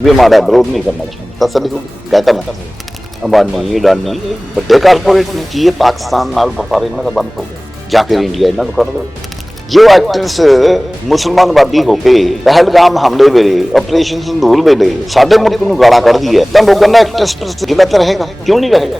ਵੀ ਹਮਾਰਾ ਵਿਰੋਧ ਨਹੀਂ ਕਰਨਾ ਚਾਹੀਦਾ। ਤਸੱਲੀ ਹੋ ਗਈ ਕਹਤਾ ਮੈਂ। ਅੰਬਾਨੀ ਅਡਾਨੀ ਵੱਡੇ ਕਾਰਪੋਰੇਟ ਨੇ ਕੀ ਇਹ ਪਾਕਿਸਤਾਨ ਨਾਲ ਵਪਾਰ ਇਹਨਾਂ ਦਾ ਬੰਦ ਹੋ ਗਿਆ? ਜਾਂ ਫਿਰ ਇੰਡੀਆ ਇਹਨਾਂ ਨੂੰ ਕਰ ਦੋ ਜੋ ਐਕਟਰਸ ਮੁਸਲਮਾਨਵਾਦੀ ਹੋ ਕੇ ਪਹਿਲਗਾਮ ਹਮਲੇ ਵੇਲੇ ਆਪਰੇਸ਼ਨ ਸੰਦੂਰ ਵੇਲੇ ਸਾਡੇ ਮੁਲਕ ਨੂੰ ਗਾਲਾਂ ਕੱਢਦੀ ਹੈ ਤਾਂ ਲੋਕਾਂ ਦਾ ਐਕਟਰਸ ਗਿਲਾ ਤਾਂ ਰਹੇਗਾ। ਕਿਉਂ ਨਹੀਂ ਰਹੇਗਾ?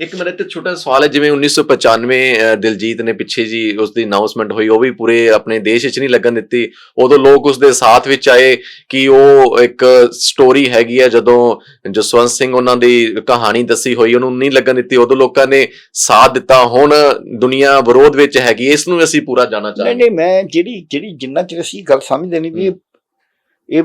ਇੱਕ ਮੇਰੇ ਤੇ ਛੋਟਾ ਸਵਾਲ ਹੈ ਜਿਵੇਂ 1995 ਅਹ, ਦਿਲਜੀਤ ਨੇ ਪਿੱਛੇ ਜੀ ਉਸ ਦੀ ਅਨਾਉਂਸਮੈਂਟ ਹੋਈ ਉਹ ਵੀ ਪੂਰੇ ਆਪਣੇ ਦੇਸ਼ ਵਿੱਚ ਨਹੀਂ ਲੱਗਣ ਦਿੱਤੀ। ਉਦੋਂ ਲੋਕ ਉਸ ਦੇ ਸਾਥ ਵਿੱਚ ਆਏ ਕਿ ਉਹ ਇੱਕ ਸਟੋਰੀ ਹੈਗੀ ਹੈ ਜਦੋਂ ਜਸਵੰਤ ਸਿੰਘ ਉਹਨਾਂ ਦੀ ਕਹਾਣੀ ਦੱਸੀ ਹੋਈ ਉਹਨੂੰ ਨਹੀਂ ਲੱਗਣ ਦਿੱਤੀ। ਉਦੋਂ ਲੋਕਾਂ ਨੇ ਸਾਥ ਦਿੱਤਾ। ਹੁਣ ਦੁਨੀਆ ਵਿਰੋਧ ਵਿੱਚ ਹੈਗੀ ਇਸ ਨੂੰ ਅਸੀਂ ਪੂਰਾ ਜਾਣਾ ਨਹੀਂ ਚਾਹਾਂਗੇ। ਨਹੀਂ ਮੈਂ ਜਿਹੜੀ ਜਿਹੜੀ ਜਿੰਨਾ ਚਿਰ ਅਸੀਂ ਗੱਲ ਸਮਝਦੇ ਨਹੀਂ ਵੀ ਇਹ-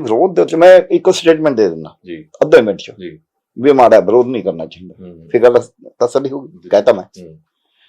ਵਿਰੋਧ ਦੇ ਵਿੱਚ ਮੈਂ ਇੱਕ ਸਟੇਟਮੈਂਟ ਦੇ ਦਿੰਦਾ। ਜੀ। ਅੱਧੇ ਮਿੰਟ ਚ। ਜੀ। ਵੀ ਹਮਾਰਾ ਵਿਰੋਧ ਨਹੀਂ ਕਰਨਾ ਚਾਹੀਦਾ। ਫਿਰ ਗੱਲ ਤਸੱਲੀ ਹੋ ਗਈ ਕਹਤਾ ਮੈਂ।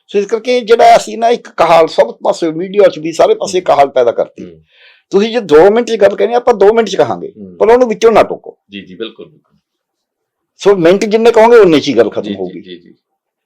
ਸੋ ਇਸ ਕਰਕੇ ਜਿਹੜਾ ਅਸੀਂ ਨਾ ਇੱਕ ਕਹਾਲ ਸਭ ਪਾਸੇ ਮੀਡੀਆ 'ਚ ਵੀ ਸਾਰੇ ਪਾਸੇ ਕਹਾਲ ਪੈਦਾ ਕਰਤੀ। ਤੁਸੀਂ ਜੇ 2 ਮਿੰਟ 'ਚ ਗੱਲ ਕਰਨੀ ਆਪਾਂ 2 ਮਿੰਟ 'ਚ ਕਹਾਂਗੇ। ਪਰ ਉਹਨੂੰ ਵਿੱਚੋਂ ਨਾ ਟੋਕੋ। ਜੀ ਜੀ ਬਿਲਕੁਲ ਸੋ ਮਿੰਟ ਜਿੰਨੇ ਕਹੋਗੇ ਉਨੇ 'ਚ ਹੀ ਗੱਲ ਖਤਮ ਹੋਊਗੀ। ਜੀ ਜੀ।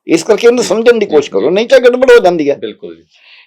ਇਸ ਕਰਕੇ ਉਹਨੂੰ ਸਮਝਣ ਦੀ ਕੋਸ਼ਿਸ਼ ਕਰੋ ਨਹੀਂ ਤਾਂ ਗੜਬੜ ਹੋ ਜਾਂਦੀ ਹੈ। ਬਿਲਕੁਲ ਜੀ।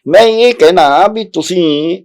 ਮੈਂ ਇਹ ਕਹਿਣਾ ਵੀ ਤੁਸੀਂ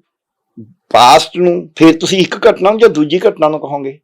ਪਾਸਟ ਨੂੰ ਫਿਰ ਤੁਸੀਂ ਇੱਕ ਘਟਨਾ ਨੂੰ ਜਾਂ ਦੂਜੀ ਘਟਨਾ ਨੂੰ ਕਹੋਗੇ।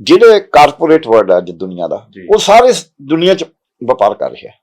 ਜਿਹੜੇ ਕਾਰਪੋਰੇਟ ਵਰਲਡ ਹੈ ਅੱਜ ਦੁਨੀਆ ਦਾ। ਉਹ ਸਾਰੇ ਦੁਨੀਆ 'ਚ ਵਪਾਰ ਕਰ ਰਿਹਾ। ਹੈ।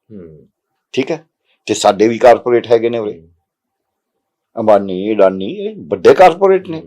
ਠੀਕ ਹੈ? ਤੇ ਸਾਡੇ ਵੀ ਕਾਰਪੋਰੇਟ ਹੈਗੇ ਨੇ ਉਰੇ। ਅੰਬਾਨੀ ਅਡਾਨੀ ਵੱਡੇ ਕਾਰਪੋਰੇਟ ਨੇ।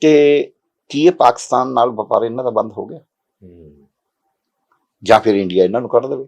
ਤੇ ਕੀ ਇਹ ਪਾਕਿਸਤਾਨ ਨਾਲ ਵਪਾਰ ਇਹਨਾਂ ਦਾ ਬੰਦ ਹੋ ਗਿਆ? ਜਾਂ ਫਿਰ ਇੰਡੀਆ ਇਹਨਾਂ ਨੂੰ ਕੱਢ ਦੇਵੇ?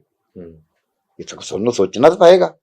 ਇਹ ਤਾਂ ਸਾਨੂੰ ਸੋਚਣਾ ਤਾਂ ਪਏਗਾ।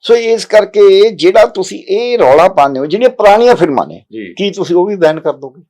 ਸੋ ਇਸ ਕਰਕੇ ਜਿਹੜਾ ਤੁਸੀਂ ਇਹ ਰੌਲਾ ਪਾਉਂਦੇ ਹੋ ਜਿਹੜੀਆਂ ਪੁਰਾਣੀਆਂ ਫਿਲਮਾਂ ਨੇ ਕੀ ਤੁਸੀਂ ਉਹ ਵੀ ਬੈਨ ਕਰ ਦੋਗੇ?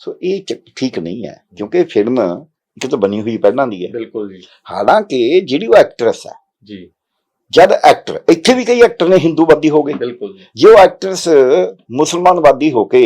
ਸੋ ਇਹ ਠੀਕ ਨਹੀਂ ਹੈ ਕਿਉਂਕਿ ਫਿਲਮ ਇੱਕ ਤਾਂ ਬਣੀ ਹੋਈ ਪਹਿਲਾਂ ਦੀ ਹੈ। ਬਿਲਕੁਲ ਜੀ। ਹਾਲਾਂਕਿ ਜਿਹੜੀ ਉਹ ਐਕਟਰੈਸ ਹੈ ਜੀ। ਜਦ ਐਕਟਰ ਇੱਥੇ ਵੀ ਕਈ ਐਕਟਰ ਨੇ ਹਿੰਦੂਵਾਦੀ ਹੋ ਗਏ। ਬਿਲਕੁਲ ਜੀ। ਜੇ ਉਹ ਐਕਟਰਸ ਮੁਸਲਮਾਨਵਾਦੀ ਹੋ ਕੇ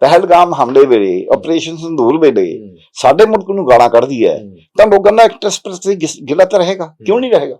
ਪਹਿਲਗਾਮ ਹਮਲੇ ਵੇਲੇ ਆਪਰੇਸ਼ਨ ਸੰਦੂਰ ਵੇਲੇ ਸਾਡੇ ਮੁਲਕ ਨੂੰ ਗਾਲਾਂ ਕੱਢਦੀ ਹੈ ਤਾਂ ਲੋਕਾਂ ਦਾ ਐਕਟਰਸ ਪ੍ਰਤੀ ਗਿਲਾ ਤਾਂ ਰਹੇਗਾ ਕਿਉਂ ਨਹੀਂ ਰਹੇਗਾ?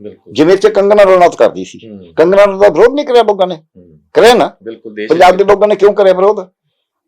ਬਿਲਕੁਲ। ਜਿਵੇਂ ਕਿ ਕੰਗਨਾ ਰਣੌਤ ਕਰਦੀ ਸੀ। ਕੰਗਨਾ ਰਣੌਤ ਦਾ ਵਿਰੋਧ ਨਹੀਂ ਕਰਿਆ ਲੋਕਾਂ ਨੇ। ਹੂੰ, ਕਰਿਆ ਨਾ। ਬਿਲਕੁਲ ਦੇਸ਼ ਪੰਜਾਬ ਦੇ ਲੋਕਾਂ ਨੇ ਕਿਉਂ ਕਰਿਆ ਵਿਰੋਧ?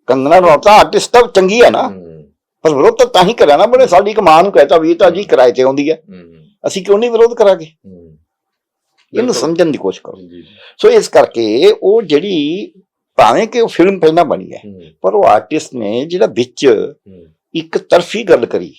ਕੰਗਨਾ ਰਣੌਤ ਤਾਂ ਆਰਟਿਸਟ ਤਾਂ ਚੰਗੀ ਹੈ ਨਾ। ਪਰ ਵਿਰੋਧ ਤਾਂ ਤਾਂ ਹੀ ਕਰਿਆ ਨਾ ਬਣੇ ਸਾਡੀ ਮਾਂ ਨੂੰ ਕਹਿਤਾ ਵੀ ਇਹ ਤਾਂ ਜੀ ਕਿਰਾਏ ਤੇ ਆਉਂਦੀ ਹੈ। ਅਸੀਂ ਕਿਉਂ ਨਹੀਂ ਵਿਰੋਧ ਕਰਾਂਗੇ? ਇਹਨੂੰ। ਸਮਝਣ ਦੀ ਕੋਸ਼ਿਸ਼ ਕਰੋ। ਸੋ ਇਸ ਕਰਕੇ ਉਹ ਜਿਹੜੀ ਭਾਵੇਂ ਕਿ ਉਹ ਫਿਲਮ ਪਹਿਲਾਂ ਬਣੀ ਹੈ ਪਰ ਉਹ ਆਰਟਿਸਟ ਨੇ ਜਿਹੜਾ ਵਿੱਚ ਇੱਕ ਤਰਫੀ ਗੱਲ ਕਰੀ।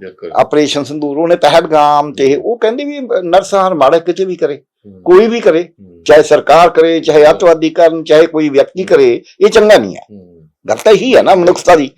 ਬਿਲਕੁਲ। ਆਪਰੇਸ਼ਨ ਸੰਦੂਰ ਉਹਨੇ ਪਹਿਲਗਾਮ ਤੇ ਉਹ ਕਹਿੰਦੇ ਵੀ ਨਰਸਹਾਰ ਮਾੜਾ ਕਿਤੇ ਵੀ ਕਰੇ। ਕੋਈ ਵੀ ਕਰੇ ਚਾਹੇ ਸਰਕਾਰ ਕਰੇ ਚਾਹੇ ਅੱਤਵਾਦੀ ਕਰਨ ਚਾਹੇ ਕੋਈ ਵਿਅਕਤੀ ਕਰੇ ਇਹ ਚੰਗਾ ਨਹੀਂ ਹੈ। ਹੂੰ, ਗੱਲ ਤਾਂ ਇਹੀ ਹੈ ਨਾ ਮਨੁੱਖਤਾ ਦੀ।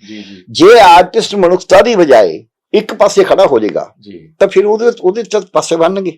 ਜੀ ਆਰਟਿਸਟ ਮਨੁੱਖਤਾ ਦੀ ਬਜਾਏ ਇੱਕ ਪਾਸੇ ਖੜਾ ਹੋ ਜਾਏਗਾ ਤਾਂ ਫਿਰ ਉਹਦੇ ਉਹਦੇ ਚ ਪਾਸੇ ਬਣਨਗੇ।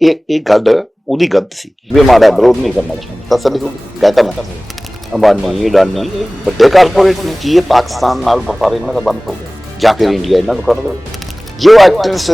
ਇਹ ਇਹ ਗੱਲ ਉਹਦੀ ਗਲਤ ਸੀ। ਵੀ ਹਮਾਰਾ ਵਿਰੋਧ ਨਹੀਂ ਕਰਨਾ ਚਾਹੀਦਾ। ਤਸੱਲੀ ਹੋ ਗਈ ਕਹਤਾ ਮੈਂ। ਅੰਬਾਨੀ ਇਹ ਵੱਡੇ ਕਾਰਪੋਰੇਟ ਨੇ ਕੀ ਇਹ ਪਾਕਿਸਤਾਨ ਨਾਲ ਵਪਾਰ ਇਹਨਾਂ ਦਾ ਬੰਦ ਹੋ ਗਿਆ? ਜਾਂ ਫਿਰ ਇੰਡੀਆ ਇਹਨਾਂ ਨੂੰ ਕਰ ਦੋ ਜੋ ਐਕਟਰਸ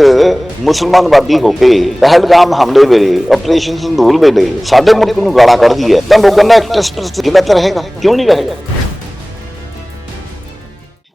ਮੁਸਲਮਾਨਵਾਦੀ ਹੋ ਕੇ ਪਹਿਲਗਾਮ ਹਮਲੇ ਵੇਲੇ ਆਪਰੇਸ਼ਨ ਸੰਦੂਰ ਵੇਲੇ, ਸਾਡੇ ਮੁਲਕ ਨੂੰ ਗਾਲਾਂ ਕੱਢਦੀ ਹੈ, ਤਾਂ ਲੋਕਾਂ ਦਾ ਐਕਟਰਸ ਪਰ ਤਾਂ ਰਹੇਗਾ, ਕਿਉਂ ਨਹੀਂ ਰਹੇਗਾ?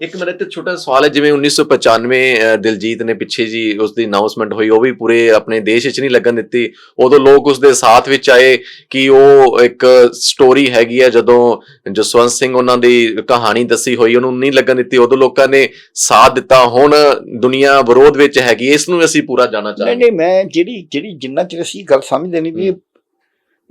ਇੱਕ ਮੇਰੇ ਤੇ ਛੋਟਾ ਸਵਾਲ ਹੈ ਜਿਵੇਂ 1995 ਅਹ, ਦਿਲਜੀਤ ਨੇ ਪਿੱਛੇ ਜੀ ਉਸ ਦੀ ਅਨਾਉਂਸਮੈਂਟ ਹੋਈ ਉਹ ਵੀ ਪੂਰੇ ਆਪਣੇ ਦੇਸ਼ ਵਿੱਚ ਨਹੀਂ ਲੱਗਣ ਦਿੱਤੀ। ਉਦੋਂ ਲੋਕ ਉਸ ਦੇ ਸਾਥ ਵਿੱਚ ਆਏ ਕਿ ਉਹ ਇੱਕ ਸਟੋਰੀ ਹੈਗੀ ਹੈ ਜਦੋਂ ਜਸਵੰਤ ਸਿੰਘ ਉਹਨਾਂ ਦੀ ਕਹਾਣੀ ਦੱਸੀ ਹੋਈ ਉਹਨੂੰ ਨਹੀਂ ਲੱਗਣ ਦਿੱਤੀ। ਉਦੋਂ ਲੋਕਾਂ ਨੇ ਸਾਥ ਦਿੱਤਾ। ਹੁਣ ਦੁਨੀਆ ਵਿਰੋਧ ਵਿੱਚ ਹੈਗੀ ਇਸ ਨੂੰ ਅਸੀਂ ਪੂਰਾ ਜਾਣਾ ਨਹੀਂ ਚਾਹਾਂਗੇ। ਨਹੀਂ ਮੈਂ ਜਿਹੜੀ ਜਿਹੜੀ ਜਿੰਨਾ ਚਿਰ ਅਸੀਂ ਗੱਲ ਸਮਝਦੇ ਨਹੀਂ ਵੀ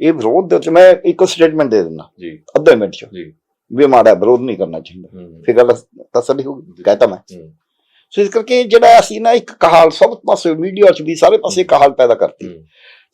ਇਹ ਵਿਰੋਧ ਦੇ ਵਿੱਚ ਮੈਂ ਇੱਕ ਸਟੇਟਮੈਂਟ ਦੇ ਦਿੰਦਾ। ਜੀ। ਅੱਧੇ ਮਿੰਟ ਚ। ਜੀ। ਵੀ ਹਮਾਰਾ ਵਿਰੋਧ ਨਹੀਂ ਕਰਨਾ ਚਾਹੀਦਾ। ਫਿਰ ਗੱਲ ਤਸੱਲੀ ਹੋ ਗਈ ਕਹਤਾ ਮੈਂ। ਸੋ ਇਸ ਕਰਕੇ ਜਿਹੜਾ ਅਸੀਂ ਨਾ ਇੱਕ ਕਹਾਲ ਸਭ ਪਾਸੇ ਮੀਡੀਆ 'ਚ ਵੀ ਸਾਰੇ ਪਾਸੇ ਕਹਾਲ ਪੈਦਾ ਕਰਤੀ।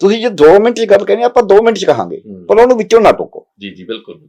ਤੁਸੀਂ ਜੇ 2 ਮਿੰਟ 'ਚ ਗੱਲ ਕਰਨੀ ਆਪਾਂ 2 ਮਿੰਟ 'ਚ ਕਹਾਂਗੇ ਪਰ ਉਹਨੂੰ ਵਿੱਚੋਂ ਨਾ ਟੋਕੋ। ਜੀ ਜੀ ਬਿਲਕੁਲ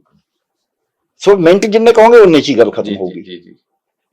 ਸੋ ਮਿੰਟ ਜਿੰਨੇ ਕਹੋਗੇ ਉਨੇ 'ਚ ਹੀ ਗੱਲ ਖਤਮ ਹੋਊਗੀ। ਜੀ ਜੀ।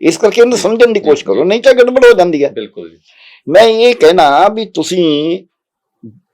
ਇਸ ਕਰਕੇ ਉਹਨੂੰ ਸਮਝਣ ਦੀ ਕੋਸ਼ਿਸ਼ ਕਰੋ ਨਹੀਂ ਤਾਂ ਗੜਬੜ ਹੋ ਜਾਂਦੀ ਹੈ। ਬਿਲਕੁਲ ਜੀ। ਮੈਂ ਇਹ ਕਹਿਣਾ ਵੀ ਤੁਸੀਂ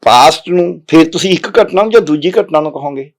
ਪਾਸਟ ਨੂੰ ਫਿਰ ਤੁਸੀਂ ਇੱਕ ਘਟਨਾ ਨੂੰ ਜਾਂ ਦੂਜੀ ਘਟਨਾ ਨੂੰ ਕਹੋਗੇ।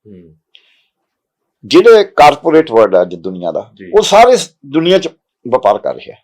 ਜਿਹੜੇ ਕਾਰਪੋਰੇਟ ਵਰਲਡ ਹੈ ਅੱਜ ਦੁਨੀਆ ਦਾ। ਉਹ ਸਾਰੇ ਦੁਨੀਆ 'ਚ ਵਪਾਰ ਕਰ ਰਿਹਾ। ਹੈ।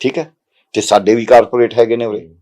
ਠੀਕ ਹੈ? ਤੇ ਸਾਡੇ ਵੀ ਕਾਰਪੋਰੇਟ ਹੈਗੇ ਨੇ ਉਰੇ।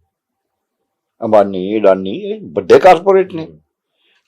ਅੰਬਾਨੀ ਅਡਾਨੀ ਵੱਡੇ ਕਾਰਪੋਰੇਟ ਨੇ।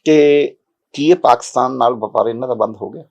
ਤੇ ਕੀ ਇਹ ਪਾਕਿਸਤਾਨ ਨਾਲ ਵਪਾਰ ਇਹਨਾਂ ਦਾ ਬੰਦ ਹੋ ਗਿਆ?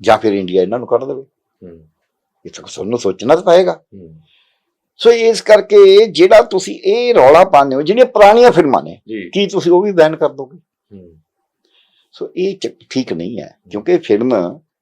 ਜਾਂ ਫਿਰ ਇੰਡੀਆ ਇਹਨਾਂ ਨੂੰ ਕੱਢ ਦੇਵੇ? ਇਹ ਤਾਂ ਸਾਨੂੰ ਸੋਚਣਾ ਤਾਂ ਪਏਗਾ। ਸੋ ਇਸ ਕਰਕੇ ਜਿਹੜਾ ਤੁਸੀਂ ਇਹ ਰੌਲਾ ਪਾਉਂਦੇ ਹੋ ਜਿਹੜੀਆਂ ਪੁਰਾਣੀਆਂ ਫਿਲਮਾਂ ਨੇ ਕੀ ਤੁਸੀਂ ਉਹ ਵੀ ਬੈਨ ਕਰ ਦੋਗੇ? ਸੋ ਇਹ ਠੀਕ ਨਹੀਂ ਹੈ ਕਿਉਂਕਿ ਫਿਲਮ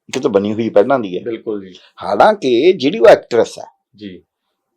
ਇੱਕ ਤਾਂ ਬਣੀ ਹੋਈ ਪਹਿਲਾਂ ਦੀ ਹੈ। ਬਿਲਕੁਲ ਜੀ। ਹਾਲਾਂਕਿ ਜਿਹੜੀ ਉਹ ਐਕਟਰੈਸ ਹੈ ਜੀ।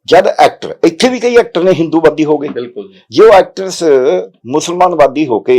ਜਦ ਐਕਟਰ ਇੱਥੇ ਵੀ ਕਈ ਐਕਟਰ ਨੇ ਹਿੰਦੂਵਾਦੀ ਹੋ ਗਏ। ਬਿਲਕੁਲ ਜੀ। ਜੇ ਉਹ ਐਕਟਰਸ ਮੁਸਲਮਾਨਵਾਦੀ ਹੋ ਕੇ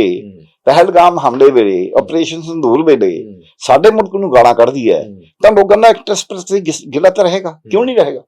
ਪਹਿਲਗਾਮ ਹਮਲੇ ਵੇਲੇ ਆਪਰੇਸ਼ਨ ਸੰਦੂਰ ਵੇਲੇ ਸਾਡੇ ਮੁਲਕ ਨੂੰ ਗਾਲਾਂ ਕੱਢਦੀ ਹੈ ਤਾਂ ਲੋਕਾਂ ਦਾ ਐਕਟਰਸ ਪ੍ਰਤੀ ਗਿਲਾ ਤਾਂ ਰਹੇਗਾ ਕਿਉਂ ਨਹੀਂ ਰਹੇਗਾ।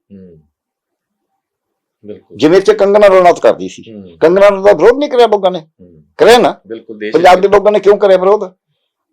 ਬਿਲਕੁਲ। ਜਿਵੇਂ ਕਿ ਕੰਗਨਾ ਰਣੌਤ ਕਰਦੀ ਸੀ। ਕੰਗਨਾ ਰਣੌਤ ਦਾ ਵਿਰੋਧ ਨਹੀਂ ਕਰਿਆ ਲੋਕਾਂ ਨੇ। ਹੂੰ, ਕਰਿਆ ਨਾ। ਬਿਲਕੁਲ ਦੇਸ਼ ਪੰਜਾਬ ਦੇ ਲੋਕਾਂ ਨੇ ਕਿਉਂ ਕਰਿਆ ਵਿਰੋਧ?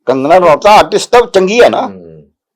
ਕੰਗਨਾ ਰਣੌਤ ਤਾਂ ਆਰਟਿਸਟ ਤਾਂ ਚੰਗੀ ਹੈ ਨਾ।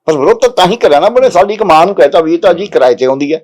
ਪਰ ਵਿਰੋਧ ਤਾਂ ਤਾਂ ਹੀ ਕਰਿਆ ਨਾ ਬਣੇ ਸਾਡੀ ਮਾਂ ਨੂੰ ਕਹਿਤਾ ਵੀ ਇਹ ਤਾਂ ਜੀ ਕਿਰਾਏ ਤੇ ਆਉਂਦੀ ਹੈ।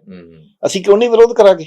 ਅਸੀਂ ਕਿਉਂ ਨਹੀਂ ਵਿਰੋਧ ਕਰਾਂਗੇ।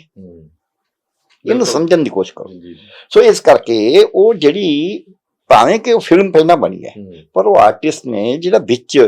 ਇਹਨੂੰ। ਸਮਝਣ ਦੀ ਕੋਸ਼ਿਸ਼ ਕਰੋ। ਸੋ ਇਸ ਕਰਕੇ ਉਹ ਜਿਹੜੀ ਭਾਵੇਂ ਕਿ ਉਹ ਫਿਲਮ ਪਹਿਲਾਂ ਬਣੀ ਹੈ ਪਰ ਉਹ ਆਰਟਿਸਟ ਨੇ ਜਿਹੜਾ ਵਿੱਚ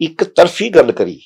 ਇੱਕ ਤਰਫੀ ਗੱਲ ਕਰੀ।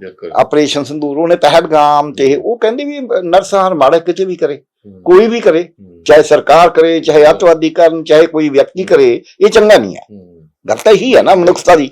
ਬਿਲਕੁਲ। ਆਪਰੇਸ਼ਨ ਸੰਦੂਰ ਉਹਨੇ ਪਹਿਲਗਾਮ ਤੇ ਉਹ ਕਹਿੰਦੇ ਵੀ ਨਰਸਹਾਰ ਮਾੜਾ ਕਿਤੇ ਵੀ ਕਰੇ। ਕੋਈ ਵੀ ਕਰੇ ਚਾਹੇ ਸਰਕਾਰ ਕਰੇ ਚਾਹੇ ਅੱਤਵਾਦੀ ਕਰਨ ਚਾਹੇ ਕੋਈ ਵਿਅਕਤੀ ਕਰੇ ਇਹ ਚੰਗਾ ਨਹੀਂ ਹੈ। ਹੂੰ, ਗੱਲ ਤਾਂ ਇਹੀ ਹੈ ਨਾ ਮਨੁੱਖਤਾ ਦੀ।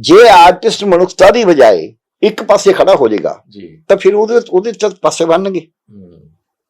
ਜੀ ਆਰਟਿਸਟ ਮਨੁੱਖਤਾ ਦੀ ਬਜਾਏ ਇੱਕ ਪਾਸੇ ਖੜਾ ਹੋ ਜਾਏਗਾ ਜੀ। ਤਾਂ ਫਿਰ ਉਹਦੇ ਉਹਦੇ ਚ ਪਾਸੇ ਬਣਨਗੇ।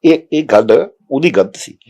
ਇਹ ਇਹ ਗੱਲ ਉਹਦੀ ਗਲਤ ਸੀ।